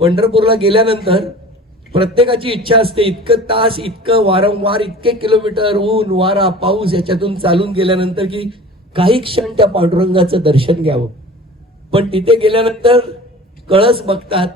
पंढरपूरला गेल्यानंतर प्रत्येकाची इच्छा असते इतकं तास इतकं वारंवार इतके किलोमीटर ऊन वारा पाऊस याच्यातून चालून गेल्यानंतर की काही क्षण त्या पांडुरंगाचं दर्शन घ्यावं. पण तिथे गेल्यानंतर कळस बघतात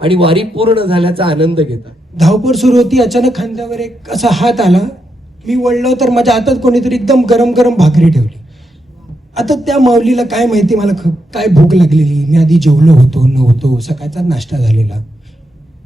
आणि वारी पूर्ण झाल्याचा आनंद घेतात. धावपळ सुरू होती अचानक खांद्यावर एक असा हात आला. मी वळलो तर माझ्या हातात कोणीतरी एकदम गरम गरम भाकरी ठेवली. आता त्या माऊलीला काय माहिती मला ख- काय भूक लागलेली? मी आधी जेवलो होतो नव्हतो सकाळचा नाश्ता झालेला.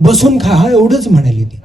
बसून खा हा एवढंच म्हणाली ती.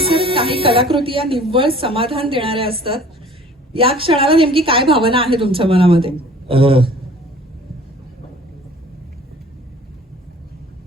सर काही कलाकृती या निव्वळ समाधान देणाऱ्या असतात. या क्षणाला नेमकी काय भावना आहे तुमच्या मनामध्ये?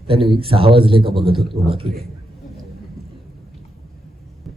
त्याने सहा वाजले का बघत होतो बाकी काय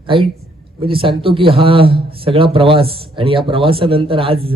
काही म्हणजे सांगतो की हा सगळा प्रवास आणि या प्रवासानंतर आज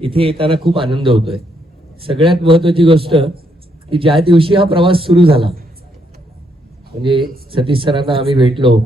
इथे येताना खूप आनंद होतोय. सगळ्यात महत्वाची गोष्ट की ज्या दिवशी हा प्रवास सुरू झाला म्हणजे सतीश सरांना आम्ही भेटलो.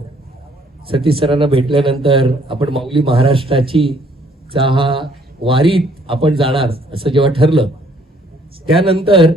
सतीश सरांना भेटल्यानंतर आपण माऊली महाराष्ट्राची चा हा वारीत आपण जाणार असं जेव्हा ठरलं त्यानंतर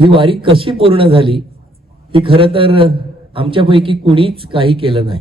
ही वारी कशी पूर्ण झाली ही खरं तर आमच्यापैकी कुणीच काही केलं नाही.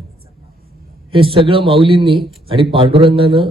हे सगळं माऊलींनी आणि पांडुरंगानं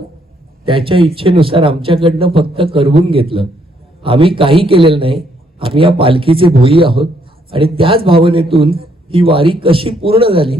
त्याच्या इच्छेनुसार आमच्याकडनं फक्त करवून घेतलं. आम्ही काही केलेलं नाही. आम्ही या पालखीचे भोई आहोत. आणि त्याच भावनेतून ही वारी कशी पूर्ण झाली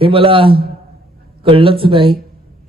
हे मला कळलंच नाही.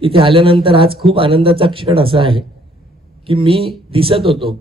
इथे आल्यानंतर आज खूप आनंदाचा क्षण असा आहे की मी दिसत होतो.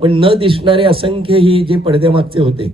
पण न दिसणारे असंख्य ही जे पडद्यामागचे होते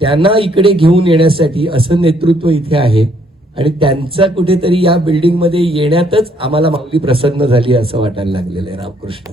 त्यांना इकडे घेऊन येण्यासाठी असं नेतृत्व इथे आहे. आणि त्यांचा कुठेतरी या बिल्डिंगमध्ये येण्यातच आम्हाला माऊली प्रसन्न झाली असं वाटायला लागलेलं आहे रामकृष्ण.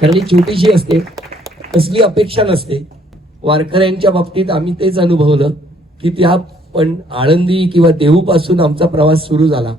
कारण ही छोटीशी असते कसली अपेक्षा नसते. वारकऱ्यांच्या बाबतीत आम्ही तेच अनुभवलं की त्या पण आळंदी किंवा देहूपासून आमचा प्रवास सुरू झाला.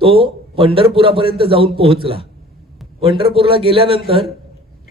तो पंढरपुरापर्यंत जाऊन पोहोचला. पंढरपूरला गेल्यानंतर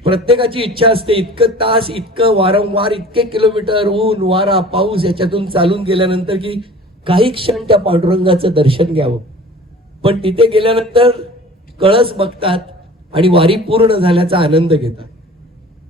प्रत्येकाची इच्छा असते इतकं तास इतकं वारंवार इतके किलोमीटर ऊन वारा पाऊस याच्यातून चालून गेल्यानंतर की काही क्षण त्या पांडुरंगाचं दर्शन घ्यावं. पण तिथे गेल्यानंतर कळस बघतात आणि वारी पूर्ण झाल्याचा आनंद घेतात.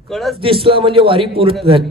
कळस दिसला म्हणजे वारी पूर्ण झाली.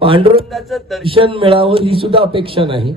पांडुरंगाचं दर्शन मिळावं ही सुद्धा अपेक्षा नाही.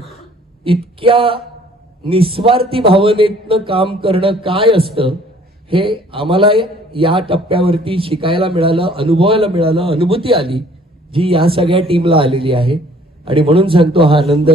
इतक्या निस्वार्थी भावनेतनं काम करणं काय असतं हे आम्हाला या टप्प्यावरती शिकायला मिळालं अनुभवायला मिळालं अनुभूती आली जी या सगळ्या टीमला आलेली आहे. आणि म्हणून सांगतो हा आनंद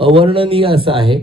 अवर्णनीय असं आहे.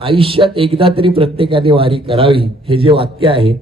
आयुष्यात एकदा तरी प्रत्येकाने वारी करावी हे जे वाक्य आहे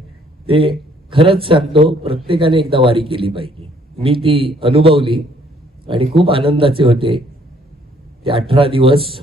ते खरंच सांगतो प्रत्येकाने एकदा वारी केली पाहिजे. मी ती अनुभवली आणि खूप आनंदाचे होते. ते अठरा दिवस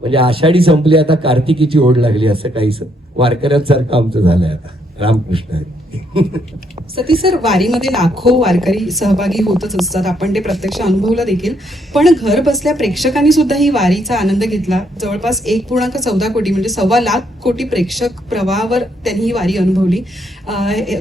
म्हणजे आषाढी संपली आता कार्तिकीची ओढ लागली असं काहीच वारकऱ्यांसारखं आमचं झालंय आता. रामकृष्ण हरी. सती सर वारीमध्ये लाखो वारकरी सहभागी होतच असतात. आपण ते प्रत्यक्ष अनुभवलं देखील. पण घर बसल्या प्रेक्षकांनी सुद्धा ही वारीचा आनंद घेतला. जवळपास एक पूर्णांक चौदा कोटी म्हणजे सव्वा लाख कोटी प्रेक्षक प्रवाहावर त्यांनी ही वारी अनुभवली.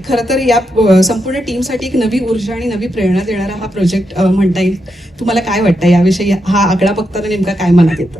खरं तर या संपूर्ण टीमसाठी एक नवी ऊर्जा आणि नवी प्रेरणा देणारा हा प्रोजेक्ट म्हणता येईल. तुम्हाला काय वाटतं याविषयी? हा आकडा बघताना नेमका काय मनात येतं?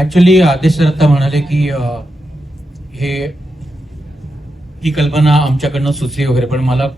ऍक्च्युली आदेश दत्ता म्हणाले की हे ही कल्पना आमच्याकडनं सुचली वगैरे पण मला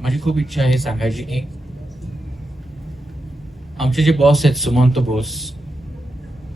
माझी खूप इच्छा आहे सांगायची. की आमचे जे बॉस आहेत सुमंत बोस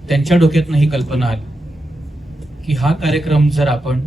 त्यांच्या डोक्यातनं ही कल्पना आली की हा कार्यक्रम जर आपण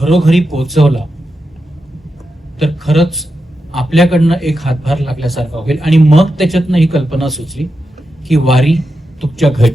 घरोघरी पोहोचवला तर खरंच आपल्याकडनं एक हातभार लागल्यासारखा होईल. आणि मग त्याच्यातनं ही कल्पना सुचली की वारी तुमच्या घरी.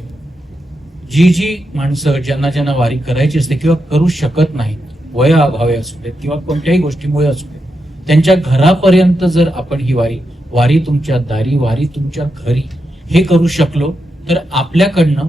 जी जी माणसं ज्यांना ज्यांना वारी करायची असते किंवा करू शकत नाहीत वयाअभावी असू देत किंवा कोणत्याही गोष्टीमुळे असू देत त्यांच्या घरापर्यंत जर आपण ही वारी वारी तुमच्या दारी वारी तुमच्या घरी हे करू शकलो तर आपल्याकडनं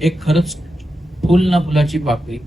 एक खरंच फुल ना फुलाची पाकळी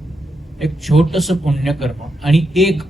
एक छोटस पुण्यकर्म आणि एक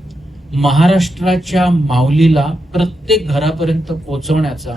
महाराष्ट्राच्या माऊलीला प्रत्येक घरापर्यंत पोहोचवण्याचा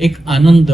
एक आनंद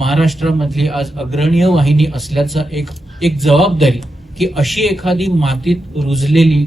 महाराष्ट्रामधली आज अग्रणीय वाहिनी असल्याचा एक एक जबाबदारी की अशी एखादी मातीत रुजलेली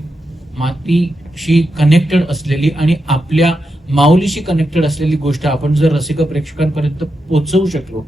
मातीशी कनेक्टेड असलेली आणि आपल्या माऊलीशी कनेक्टेड असलेली गोष्ट आपण जर रसिक प्रेक्षकांपर्यंत पोहोचवू शकलो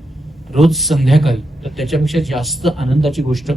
रोज संध्याकाळी तर त्याच्यापेक्षा जास्त आनंदाची गोष्ट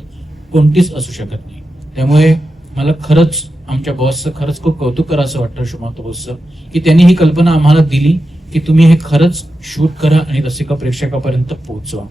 कोणतीच असू शकत नाही. त्यामुळे मला खरंच आमच्या बॉसचं खरंच खूप कौतुक करायचं वाटतं सुमंत बॉसचं की त्यांनी ही कल्पना आम्हाला दिली की तुम्ही हे खरंच शूट करा आणि रसिका प्रेक्षकापर्यंत पोहोचवा.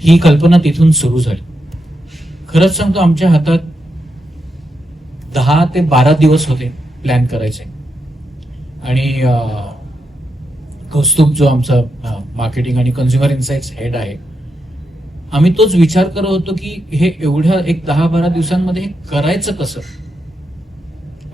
ही कल्पना तिथून सुरू झाली. खरंच सांगतो आमच्या हातात दहा ते बारा दिवस होते प्लॅन करायचे. आणि कौस्तुभ जो आमचा मार्केटिंग आणि कन्झ्युमर इन्साइट्स हेड आहे आम्ही तोच विचार करत होतो की हे एवढ्या एक दहा बारा दिवसांमध्ये हे करायचं कसं?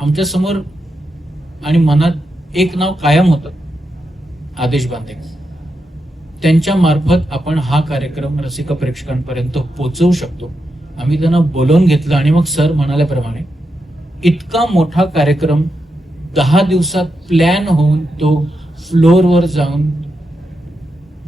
आमच्यासमोर आणि मनात एक नाव कायम होतं आदेश बांधे. त्यांच्या मार्फत आपण हा कार्यक्रम रसिक प्रेक्षकांपर्यंत पोहोचवू शकतो. आम्ही त्यांना बोलवून घेतलं आणि मग सर म्हणाल्याप्रमाणे इतका मोठा कार्यक्रम दहा दिवसात प्लॅन होऊन तो फ्लोअरवर जाऊन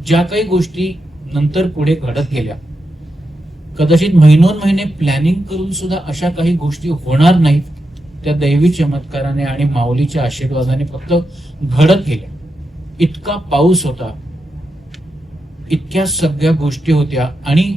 ज्या काही गोष्टी नंतर पुढे घडत गेल्या. कदाचित महिनोन महिने प्लॅनिंग करून सुद्धा अशा काही गोष्टी होणार नाहीत त्या दैवी चमत्काराने आणि माऊलीच्या आशीर्वादाने फक्त घडत गेल्या. इतका पाऊस होता इतक्या सगळ्या गोष्टी होत्या आणि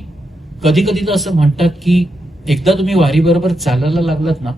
कधी कधी तर असं म्हणतात की एकदा तुम्ही वारी बरोबर चालायला लागलात ना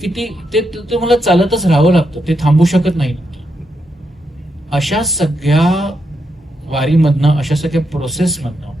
की ती ते ते- तुम्हाला चालतच राहावं लागतं ते थांबू शकत नाही. अशा सगळ्या वारीमधनं अशा सगळ्या प्रोसेसमधनं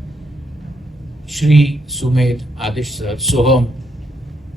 श्री सुमेध आदेश सर सोहम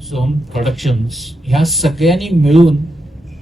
सोहम प्रोडक्शन्स ह्या सगळ्यांनी मिळून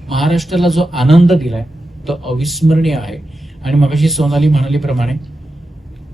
महाराष्ट्राला जो आनंद दिलाय तो अविस्मरणीय आहे. आणि मगाशी सोनाली म्हणालीप्रमाणे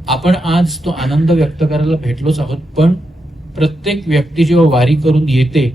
आपण आज तो आनंद व्यक्त करायला भेटलोच आहोत पण प्रत्येक व्यक्ती जेव्हा वारी करून येते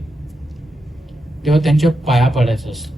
तेव्हा त्यांच्या पाया पडायचं असतं.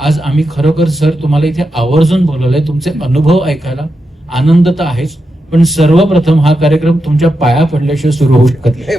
आज आम्ही खरोखर सर तुम्हाला इथे आवर्जून बोलवलंय तुमचे अनुभव ऐकायला आनंद तर आहेच पण सर्वप्रथम हा कार्यक्रम तुमच्या पाया पडल्याशिवाय सुरू होऊ शकत नाही.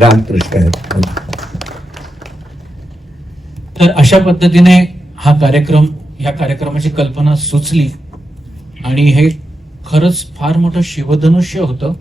रामकृष्ण तर अशा पद्धतीने हा कार्यक्रम ह्या कार्यक्रमाची कल्पना सुचली आणि हे खरंच फार मोठं शिवधनुष्य होतं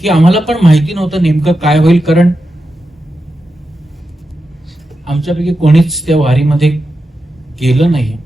की आम्हाला पण माहिती नव्हतं नेमकं काय होईल कारण आमच्यापैकी कोणीच त्या वारीमध्ये गेलं नाही.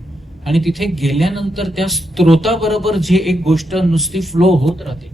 आणि तिथे गेल्यानंतर त्या स्त्रोताबरोबर जी एक गोष्ट नुसती फ्लो होत राहते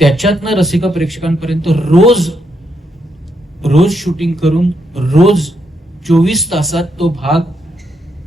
त्याच्यातनं रसिका प्रेक्षकांपर्यंत रोज रोज शूटिंग करून रोज चोवीस तासात तो भाग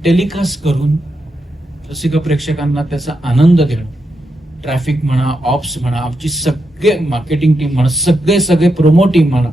टेलिकास्ट करून रसिका प्रेक्षकांना त्याचा आनंद देणं. ट्रॅफिक म्हणा ऑप्स म्हणा आमची सगळे मार्केटिंग टीम म्हणा सगळे सगळे प्रोमो टीम म्हणा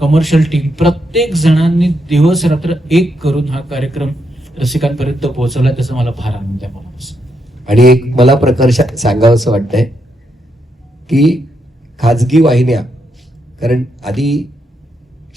कमर्शियल टीम प्रत्येक जणांनी दिवस रात्र एक करून हा कार्यक्रम रसिकांपर्यंत पोहोचवला त्याचा मला फार आनंद आहे मनापासून. आणि एक मला प्रकर्षात सांगावं असं वाटतंय की खाजगी वाहिन्या कारण आधी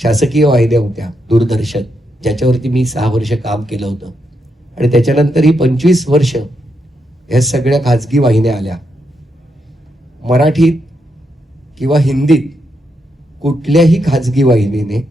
शासकीय वाहिन्या होत्या दूरदर्शन ज्याच्यावरती मी सहा वर्ष काम केलं होतं. आणि त्याच्यानंतर ही पंचवीस वर्ष ह्या सगळ्या खाजगी वाहिन्या आल्या. मराठीत किंवा हिंदीत कुठल्याही खाजगी वाहिनीने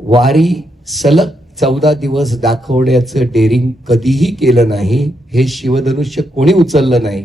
वारी सलग चौदा दिवस दाखवण्याचं डेअरिंग कधीही केलं नाही हे शिवधनुष्य कोणी उचललं नाही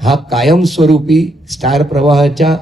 हा कायमस्वरूपी स्टार प्रवाहाच्या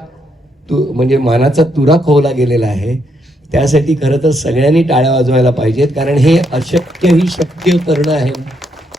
तु म्हणजे मानाचा तुरा खोवला गेलेला आहे. त्यासाठी खरं तर सगळ्यांनी टाळ्या वाजवायला पाहिजेत कारण हे अशक्य ही शक्य करणं आहे.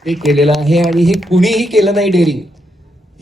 ते केलेलं आहे आणि हे कुणीही केलं नाही डेअरिंग.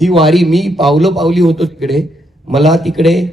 ही वारी मी पावलं पावली होतो तिकडे. मला तिकडे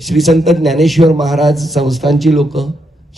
श्री संत ज्ञानेश्वर महाराज संस्थांची लोक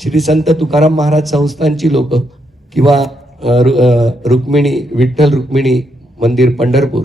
श्री संत तुकाराम महाराज संस्थांची लोक किंवा रु- रुक्मिणी विठ्ठल रुक्मिणी मंदिर पंढरपूर.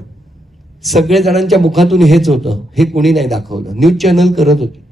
सगळे जणांच्या मुखातून हेच होतं. हे कुणी नाही दाखवलं. न्यूज चॅनल करत होते.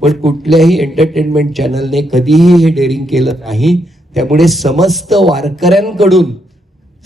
पण कुठल्याही एंटरटेनमेंट चॅनलने कधीही हे डेअरिंग केलं नाही. त्यामुळे समस्त वारकऱ्यांकडून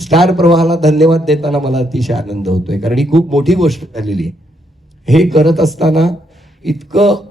स्टार प्रवाहाला धन्यवाद देताना मला अतिशय आनंद होतोय. कारण ही खूप मोठी गोष्ट झालेली आहे. हे करत असताना इतकं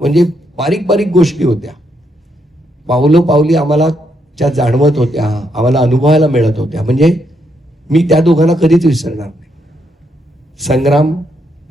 म्हणजे बारीक बारीक गोष्टी होत्या. पावलो पावली आम्हाला त्या जाणवत होत्या आम्हाला अनुभवायला मिळत होत्या. म्हणजे मी त्या दोघांना कधीच विसरणार नाही. संग्राम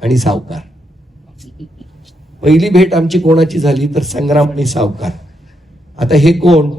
आणि सावकार. पहिली भेट आमची कोणाची झाली तर संग्राम आणि सावकार. आता हे कोण?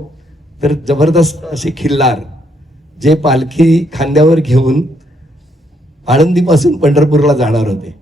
तर जबरदस्त असे खिल्लार. जे पालखी खांद्यावर घेऊन आळंदीपासून पंढरपूरला जाणार होते.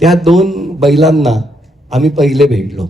त्या दोन बैलांना आम्ही पहिले भेटलो.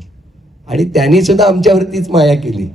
आणि त्यांनी सुद्धा आमच्यावरतीच माया केली.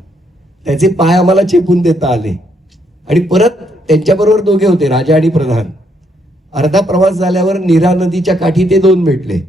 त्याचे पाय आम्हाला चेपून देता आले. आणि परत त्यांच्याबरोबर दोघे होते राजा आणि प्रधान. अर्धा प्रवास झाल्यावर नीरा नदीच्या काठी ते दोन भेटले.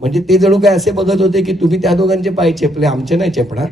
म्हणजे ते जणू काय असे बघत होते की तुम्ही त्या दोघांचे पाय चेपले आमचे नाही चेपणार.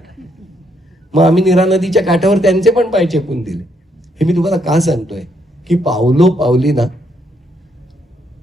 मग आम्ही निरा नदीच्या काठावर त्यांचे पण पाय चेपून दिले. हे मी तुम्हाला का सांगतोय? की पावलो पावली ना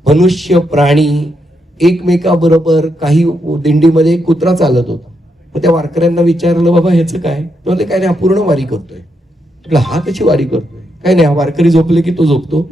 मनुष्य प्राणी एकमेकाबरोबर काही दिंडीमध्ये कुत्रा चालत होता. मग त्या वारकऱ्यांना विचारलं बाबा ह्याचं काय? म्हणजे काय नाही हा पूर्ण वारी करतोय. म्हटलं हा कशी वारी करतोय? काय नाही हा वारकरी झोपले की तो झोपतो.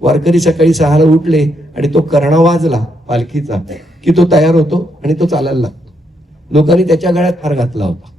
वारकरी सकाळी सहाला उठले आणि तो करणा वाजला पालखीचा की तो तयार होतो आणि तो चालायला लागतो. लोकांनी त्याच्या गळ्यात हार घातला होता.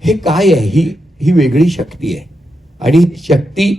हे काय आहे? ही ही वेगळी शक्ती आहे. आणि शक्ती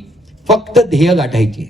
फक्त ध्येय गाठायची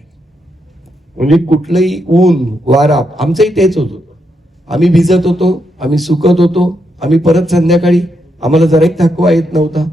म्हणजे कुठलंही ऊन वारा आमचंही तेच होत होतं. आम्ही भिजत होतो आम्ही सुकत होतो आम्ही परत संध्याकाळी आम्हाला जरा एक थकवा येत नव्हता.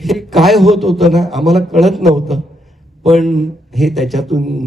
हे काय होत होतं ना आम्हाला कळत नव्हतं. पण हे त्याच्यातून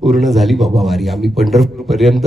पूर्ण झाली बाबा वारी. आम्ही पंढरपूरपर्यंत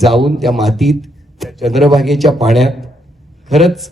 जाऊन त्या मातीत त्या चंद्रभागेच्या पाण्यात खरंच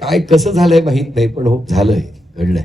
काय कसं झालंय माहीत नाही पण हो झालंय घडलंय.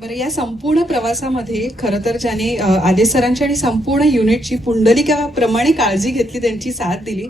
बरं या संपूर्ण प्रवासामध्ये खरं तर ज्याने आदेश सरांची आणि संपूर्ण युनिटची पुंडलिकाप्रमाणे काळजी घेतली त्यांची साथ दिली.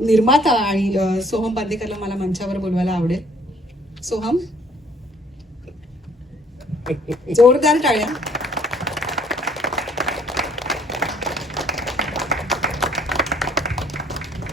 निर्माता आणि सोहम बांदेकरला मला मंचावर बोलवायला आवडेल. सोहम? जोरदार टाळ्या.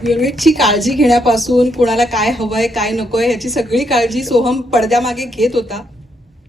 युनिटची काळजी घेण्यापासून कुणाला काय हवंय काय नकोय ह्याची सगळी काळजी सोहम पडद्यामागे घेत होता.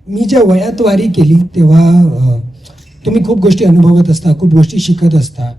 मी ज्या वयात वारी केली तेव्हा तुम्ही खूप गोष्टी अनुभवत असता खूप गोष्टी शिकत असता.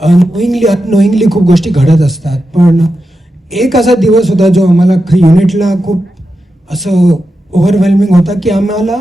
अनोईंगली अनोईंगली खूप गोष्टी घडत असतात. पण एक असा दिवस होता जो आम्हाला ख- युनिटला खूप असं ओव्हरवेल्मिंग होता की आम्हाला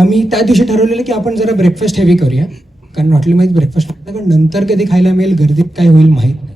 आम्ही त्या दिवशी ठरवलेलं की आपण जरा ब्रेकफास्ट हेवी करूया. कारण हॉटेलमध्ये ब्रेकफास्ट कारण नंतर कधी खायला मिळेल गर्दीत काय होईल माहीत नाही.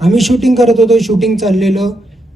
आम्ही शूटिंग करत होतो शूटिंग चाललेलं.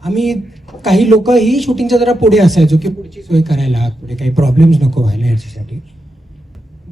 आम्ही काही लोक ही शूटिंगच्या जरा पुढे असायचो की पुढची सोय करायला पुढे काही प्रॉब्लेम्स नको व्हायला याच्यासाठी.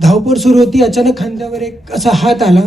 धावपळ सुरू होती अचानक खांद्यावर एक असा हात आला.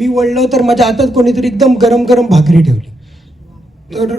मी वळलो तर माझ्या हातात कोणीतरी एकदम गरम गरम भाकरी ठेवली. तर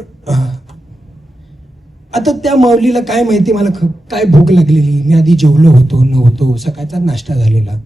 आता त्या माऊलीला काय माहिती मला ख- काय भूक लागलेली. मी आधी जेवलो होतो नव्हतो सकाळचा नाश्ता झालेला.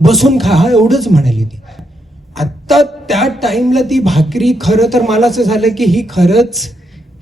बसून खा हा एवढंच म्हणाली ती. आत्ता त्या टाईमला ती भाकरी खरं तर मला असं झालं की ही खरंच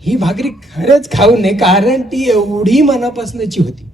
ही भाकरी खरंच खाऊ नये कारण ती एवढी मनापासनाची होती.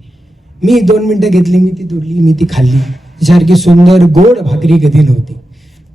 मी दोन मिनटं घेतली मी ती तोडली मी ती खाल्ली. सारखी सुंदर गोड भाकरी कधी नव्हती.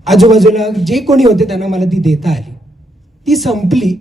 आजूबाजूला जे कोणी होते त्यांना मला ती देता आली. ती संपली.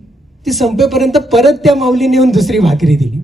ती संपेपर्यंत परत त्या माऊलीने येऊन दुसरी भाकरी दिली.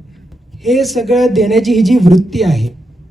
हे सगळं देण्याची ही जी वृत्ती आहे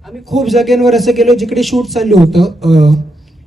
आम्ही खूप जागेंवर असं केलो जिकडे शूट चालू होतं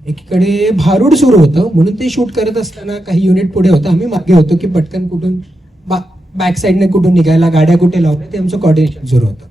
एकीकडे भारूड सुरू होतं म्हणून ते शूट करत असताना काही युनिट पुढे होतं. आम्ही मागे होतो की पटकन कुठून बा बॅक साईडने कुठून निघायला गाड्या कुठे लावल्या ते आमचं कॉर्डिनेशन सुरू होतं.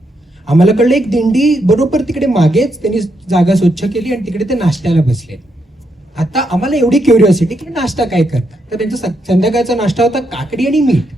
आम्हाला कळलं एक दिंडी बरोबर तिकडे मागेच त्यांनी जागा स्वच्छ केली आणि तिकडे ते नाश्त्याला बसले. आता आम्हाला एवढी क्युरिओसिटी की नाश्ता काय करतात? तर त्यांचा संध्याकाळचा नाश्ता होता काकडी आणि मीठ.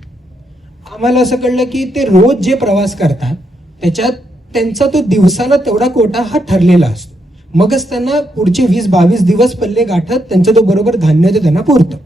आम्हाला असं कळलं की ते रोज जे प्रवास करतात त्याच्यात त्यांचा तो दिवसाला तेवढा कोटा हा ठरलेला असतो. मगच त्यांना पुढचे वीस बावीस दिवस पल्ले गाठत त्यांचं तो बरोबर धान्य ते त्यांना पुरतं.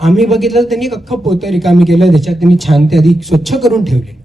आम्ही बघितलं तर त्यांनी एक अख्खं पोतं रिकामी केलं त्याच्यात त्यांनी छान ते आधी स्वच्छ करून ठेवले.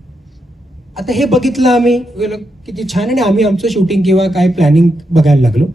आता हे बघितलं आम्ही गेलो, किती छान आणि आम्ही आमचं शूटिंग किंवा काय प्लॅनिंग बघायला लागलो.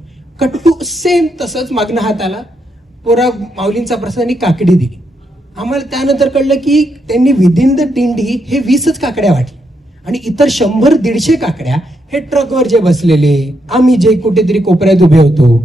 कट्टू सेम तसंच मागणं हात आला पोरा माऊलींचा प्रसाद आणि काकडी दिली. आम्हाला त्यानंतर कळलं की त्यांनी विदिन द दिंडी हे वीसच काकड्या वाटल्या. आणि इतर शंभर दीडशे काकड्या हे ट्रकवर जे बसलेले आम्ही जे कुठेतरी कोपऱ्यात उभे होतो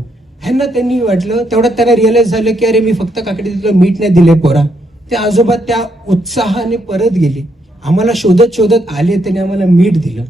ह्यांना त्यांनी वाटलं तेवढ्यात त्यांना रिअलाईज झालं की अरे मी फक्त काकडी दिलं मीठ नाही दिले पोरा. ते आजोबा त्या उत्साहाने परत गेले. आम्हाला शोधत शोधत आले त्याने आम्हाला मीठ दिलं.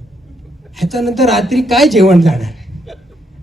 ह्याच्यानंतर रात्री काय जेवण जाणार?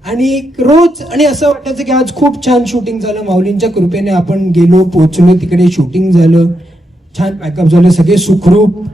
आणि रोज आणि असं वाटायचं की आज खूप छान शूटिंग झालं. माऊलींच्या कृपेने आपण गेलो पोचलो तिकडे शूटिंग झालं. छान पॅकअप झालं सगळे सुखरूप.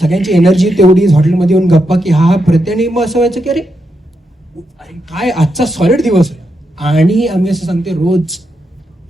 सगळ्यांची एनर्जी तेवढीच हॉटेलमध्ये येऊन गप्पा की हा हा प्रत्येक मग असं व्हायचं की अरे अरे काय आजचा सॉलिड दिवस आहे. आणि आम्ही असं सांगते रोज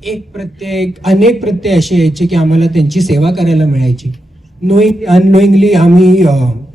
एक प्रत्येक अनेक प्रत्यय असे यायचे की आम्हाला त्यांची सेवा करायला मिळायची. नोईंग अननोईंगली आम्ही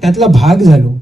त्यातला भाग झालो.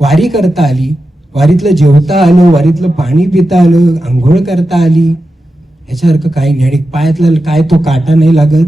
वारी करता आली. वारीतलं जेवता आलं वारीतलं पाणी पिता आलं आंघोळ करता आली. ह्याच्यासारखं काही नाही. आणि पायातलं काय तो काटा नाही लागत.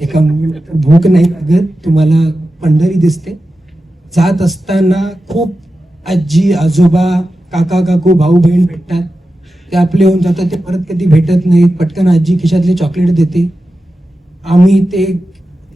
एका भूक नाही लागत. तुम्हाला पंढरी दिसते. जात असताना खूप आजी आजोबा काका काकू भाऊ बहीण भेटतात. ते आपले होऊन जातात ते परत कधी भेटत नाहीत. पटकन आजी खिशातले चॉकलेट देते. आम्ही ते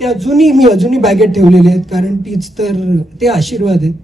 ते अजूनही मी अजूनही बॅगेत ठेवलेले आहेत कारण तीच तर ते आशीर्वाद आहेत.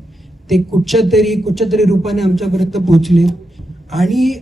ते कुठच्या तरी कुठच्या तरी रूपाने आमच्यापर्यंत पोचले आणि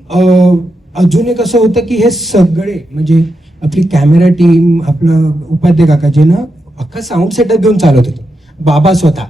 अजून एक असं होतं की हे सगळे म्हणजे आपली कॅमेरा टीम आपलं उपाध्याय काका जे ना अख्खा साऊंड सेटअप घेऊन चालत होते. बाबा स्वतः.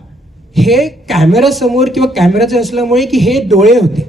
हे कॅमेरा समोर किंवा कॅमेराचे असल्यामुळे की हे डोळे होते.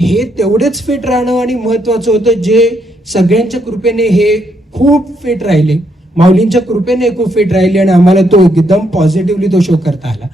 हे तेवढेच फिट राहणं आणि महत्वाचं होतं जे सगळ्यांच्या कृपेने हे खूप फिट राहिले. माऊलींच्या कृपेने खूप फिट राहिले आणि आम्हाला तो एकदम पॉझिटिव्हली तो शो करता आला.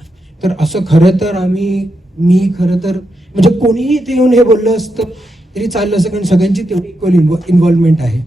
तर असं खरं तर आम्ही मी खरं तर म्हणजे कोणीही इथे येऊन हे बोललं असतं तरी चाललं असं कारण सगळ्यांची तेवढी इक्वल इन्व्हॉल्वमेंट आहे.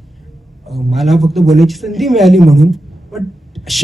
मला फक्त बोलायची संधी मिळाली म्हणून बट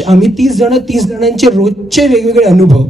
आम्ही तीस जण तीस जणांचे रोजचे वेगवेगळे अनुभव.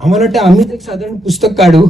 आम्हाला वाटतं आम्हीच एक साधारण पुस्तक काढू.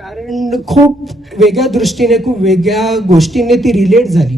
कारण खूप वेगळ्या दृष्टीने खूप वेगळ्या गोष्टींनी ती रिलेट झाली.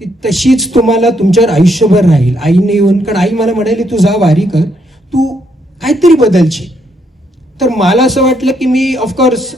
ती तशीच तुम्हाला तुमच्यावर आयुष्यभर राहील. आईने येऊन कारण आई मला म्हणाली तू जा वारी कर. तू काहीतरी बदलशी तर मला असं वाटलं की मी ऑफकोर्स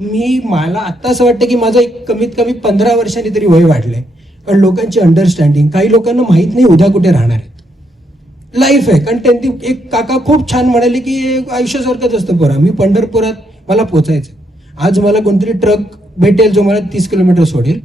मी मला आत्ता असं वाटतं की माझं एक कमीत कमी पंधरा वर्षांनी तरी वय वाढलंय. कारण लोकांची अंडरस्टँडिंग काही लोकांना माहीत नाही उद्या कुठे राहणार आहेत. लाईफ आहे. कारण त्यांनी एक काका खूप छान म्हणाले की आयुष्यासारखंच असतं पोरा. मी पंढरपुरात मला पोचायचं आज मला कोणतरी ट्रक भेटेल जो मला तीस किलोमीटर सोडेल.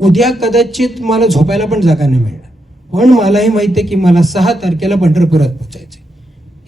उद्या कदाचित मला झोपायला पण जागा नाही मिळणार. पण मलाही माहिती आहे की मला सहा तारखेला पंढरपुरात पोचायचं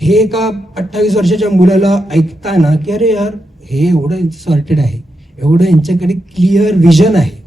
हे एका अठ्ठावीस वर्षाच्या मुलाला ऐकताना की अरे यार हे एवढं सॉर्टेड आहे. एवढं यांच्याकडे क्लिअर विजन आहे.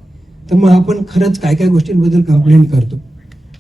तर मग आपण खरंच काय काय गोष्टींबद्दल कंप्लेंट करतो?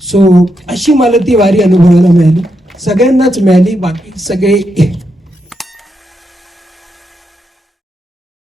सो अशी मला ती वारी अनुभवायला मिळाली. सगळ्यांनाच मिळाली. बाकी सगळे